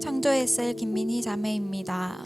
창조의 셀 김민희 자매입니다.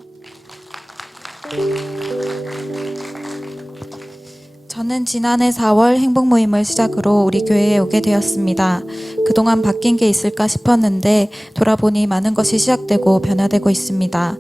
저는 지난해 4월 행복 모임을 시작으로 우리 교회에 오게 되었습니다. 그동안 바뀐 게 있을까 싶었는데 돌아보니 많은 것이 시작되고 변화되고 있습니다.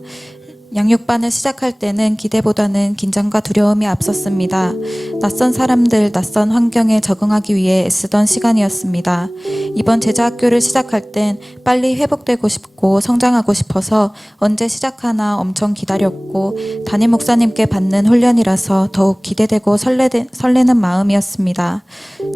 양육반을 시작할 때는 기대보다는 긴장과 두려움이 앞섰습니다. 낯선 사람들, 낯선 환경에 적응하기 위해 애쓰던 시간이었습니다. 이번 제자학교를 시작할 땐 빨리 회복되고 싶고 성장하고 싶어서 언제 시작하나 엄청 기다렸고 담임 목사님께 받는 훈련이라서 더욱 기대되고 설레, 설레는 마음이었습니다.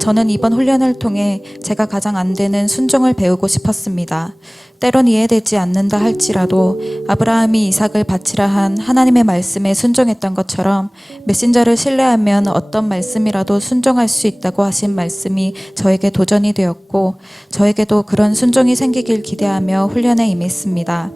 저는 이번 훈련을 통해 제가 가장 안 되는 순종을 배우고 싶었습니다. 때론 이해되지 않는다 할지라도 아브라함이 이삭을 바치라 한 하나님의 말씀에 순종했던 것처럼 메신저를 신뢰하면 어떤 말씀이라도 순종할 수 있다고 하신 말씀이 저에게 도전이 되었고 저에게도 그런 순종이 생기길 기대하며 훈련에 임했습니다.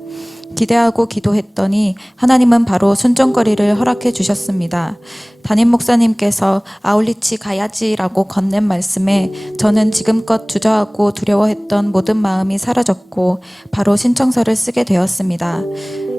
기대하고 기도했더니 하나님은 바로 순종거리를 허락해 주셨습니다. 담임 목사님께서 아울리치 가야지라고 건넨 말씀에 저는 지금껏 주저하고 두려워했던 모든 마음이 사라졌고 바로 신청서를 쓰게 되었습니다.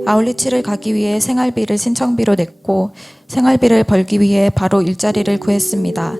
아울리치를 가기 위해 생활비를 신청비로 냈고 생활비를 벌기 위해 바로 일자리를 구했습니다.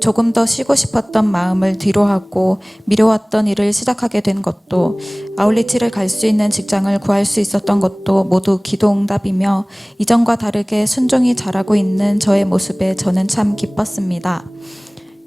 조금 더 쉬고 싶었던 마음을 뒤로하고 미뤄왔던 일을 시작하게 된 것도 아울리치를 갈 수 있는 직장을 구할 수 있었던 것도 모두 기도응답이며 이전과 다르게 순종이 자라고 있는 저의 모습에 저는 참 기뻤습니다.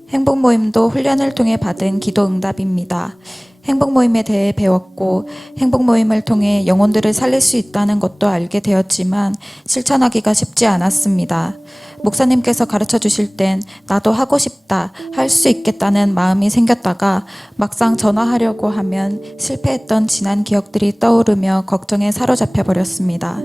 행복 모임도 훈련을 통해 받은 기도 응답입니다. 행복 모임에 대해 배웠고 행복 모임을 통해 영혼들을 살릴 수 있다는 것도 알게 되었지만 실천하기가 쉽지 않았습니다. 목사님께서 가르쳐 주실 땐 나도 하고 싶다, 할 수 있겠다는 마음이 생겼다가 막상 전화하려고 하면 실패했던 지난 기억들이 떠오르며 걱정에 사로잡혀 버렸습니다.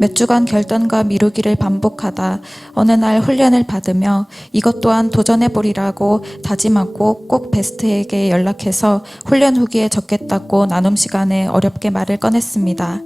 몇 주간 결단과 미루기를 반복하다 어느 날 훈련을 받으며 이것 또한 도전해보리라고 다짐하고 꼭 베스트에게 연락해서 훈련 후기에 적겠다고 나눔 시간에 어렵게 말을 꺼냈습니다.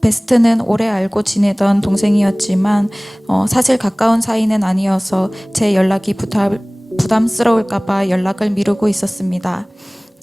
베스트는 오래 알고 지내던 동생이었지만 어, 사실 가까운 사이는 아니어서 제 연락이 부담, 부담스러울까봐 연락을 미루고 있었습니다.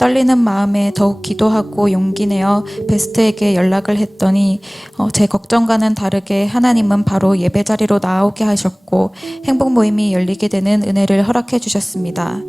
떨리는 마음에 더욱 기도하고 용기 내어 베스트에게 연락을 했더니 어, 제 걱정과는 다르게 하나님은 바로 예배 자리로 나오게 하셨고 행복 모임이 열리게 되는 은혜를 허락해 주셨습니다.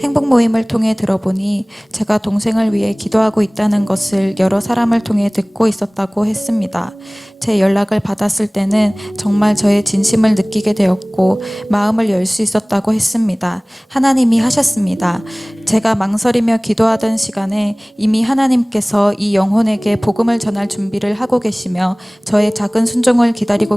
행복 모임을 통해 들어보니 제가 동생을 위해 기도하고 있다는 것을 여러 사람을 통해 듣고 있었다고 했습니다. 제 연락을 받았을 때는 정말 저의 진심을 느끼게 되었고 마음을 열 수 있었다고 했습니다. 하나님이 하셨습니다. 제가 망설이며 기도하던 시간에 이미 하나님께서 이 영혼에게 복음을 전할 준비를 하고 계시며 저의 작은 순종을 기다리고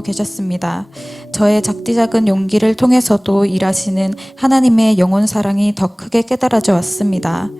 계셨습니다. 저의 작디 작은 용기를 통해서도 일하시는 하나님의 영혼 사랑이 더 크게 깨달아져 왔습니다.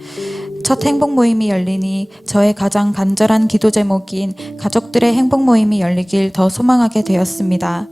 첫 행복 모임이 열리니 저의 가장 간절한 기도 제목인 가족들의 행복 모임이 열리길 더 소망하게 되었습니다.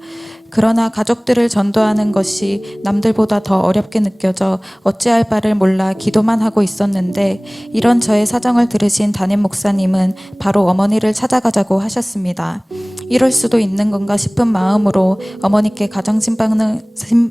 그러나 가족들을 전도하는 것이 남들보다 더 어렵게 느껴져 어찌할 바를 몰라 기도만 하고 있었는데 이런 저의 사정을 들으신 담임 목사님은 바로 어머니를 찾아가자고 하셨습니다. 이럴 수도 있는 건가 싶은 마음으로 어머니께 가정 신방을,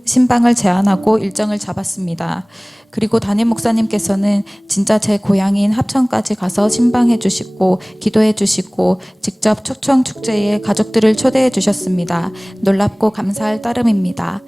신방을 제안하고 일정을 잡았습니다. 그리고 담임 목사님께서는 진짜 제 고향인 합천까지 가서 신방해 주시고 기도해 주시고 직접 초청 축제에 가족들을 초대해 주셨습니다. 놀랍고 감사할 따름입니다.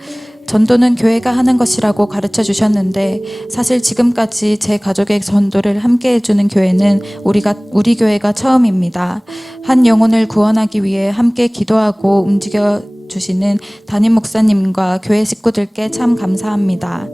전도는 교회가 하는 것이라고 가르쳐 주셨는데 사실 지금까지 제 가족의 전도를 함께 해주는 교회는 우리가 우리 교회가 처음입니다. 한 영혼을 구원하기 위해 함께 기도하고 움직여 주시는 담임 목사님과 교회 식구들께 참 감사합니다.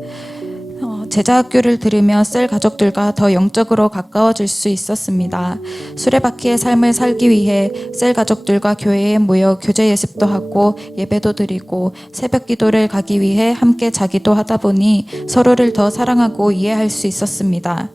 어, 제자학교를 들으며 셀 가족들과 더 영적으로 가까워질 수 있었습니다. 수레바퀴의 삶을 살기 위해 셀 가족들과 교회에 모여 교제 예습도 하고 예배도 드리고 새벽 기도를 가기 위해 함께 자기도 하다 보니 서로를 더 사랑하고 이해할 수 있었습니다.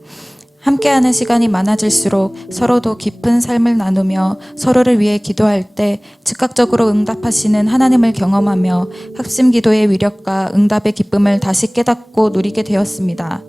함께하는 시간이 많아질수록 서로도 깊은 삶을 나누며 서로를 위해 기도할 때 즉각적으로 응답하시는 하나님을 경험하며 합심 기도의 위력과 응답의 기쁨을 다시 깨닫고 누리게 되었습니다.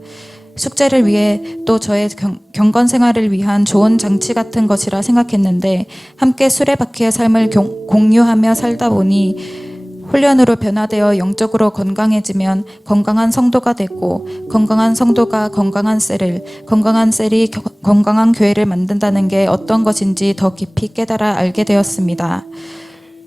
숙제를 위해 또 저의 경, 경건 생활을 위한 좋은 장치 같은 것이라 생각했는데 함께 수레바퀴의 삶을 경- 공유하며 살다 보니 훈련으로 변화되어 영적으로 건강해지면 건강한 성도가 되고 건강한 성도가 건강한 셀을 건강한 셀이 겨- 건강한 교회를 만든다는 게 어떤 것인지 더 깊이 깨달아 알게 되었습니다.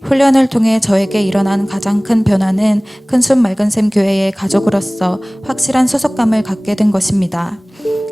훈련을 통해 저에게 일어난 가장 큰 변화는 큰숨 맑은 샘 교회의 가족으로서 확실한 소속감을 갖게 된 것입니다.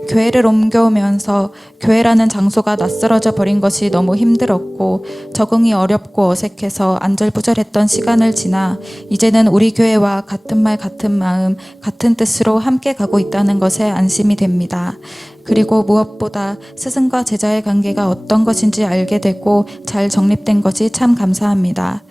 교회를 옮겨오면서 교회라는 장소가 낯설어져 버린 것이 너무 힘들었고 적응이 어렵고 어색해서 안절부절했던 시간을 지나 이제는 우리 교회와 같은 말 같은 마음 같은 뜻으로 함께 가고 있다는 것에 안심이 됩니다. 그리고 무엇보다 스승과 제자의 관계가 어떤 것인지 알게 되고 잘 정립된 것이 참 감사합니다.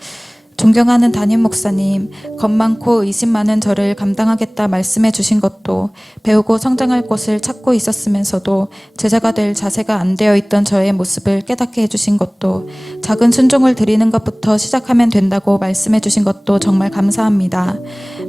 존경하는 담임 목사님, 겁 많고 의심 많은 저를 감당하겠다 말씀해 주신 것도 배우고 성장할 곳을 찾고 있었으면서도 제자가 될 자세가 안 되어 있던 저의 모습을 깨닫게 해주신 것도 작은 순종을 드리는 것부터 시작하면 된다고 말씀해 주신 것도 정말 감사합니다.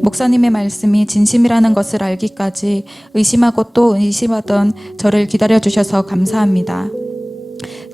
목사님의 말씀이 진심이라는 것을 알기까지 의심하고 또 의심하던 저를 기다려 주셔서 감사합니다.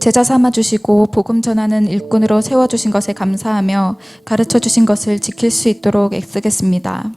제자 삼아 주시고 복음 전하는 일꾼으로 세워 주신 것에 감사하며 가르쳐 주신 것을 지킬 수 있도록 애쓰겠습니다.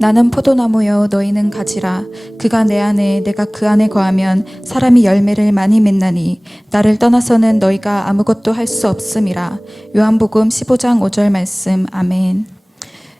나는 포도나무여 너희는 가지라 그가 내 안에 내가 그 안에 거하면 사람이 열매를 많이 맺나니 나를 떠나서는 너희가 아무것도 할 수 없음이라 요한복음 15장 5절 말씀 아멘.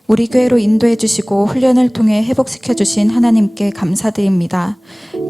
우리 교회로 인도해 주시고 훈련을 통해 회복시켜 주신 하나님께 감사드립니다.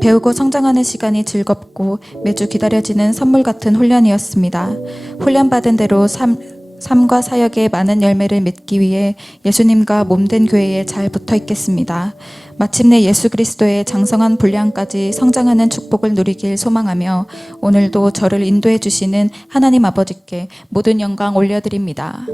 배우고 성장하는 시간이 즐겁고 매주 기다려지는 선물 같은 훈련이었습니다. 훈련받은 대로 삶, 삶과 사역에 많은 열매를 맺기 위해 예수님과 몸된 교회에 잘 붙어 있겠습니다. 마침내 예수 그리스도의 장성한 분량까지 성장하는 축복을 누리길 소망하며 오늘도 저를 인도해 주시는 하나님 아버지께 모든 영광 올려드립니다.